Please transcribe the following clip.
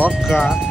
Пока.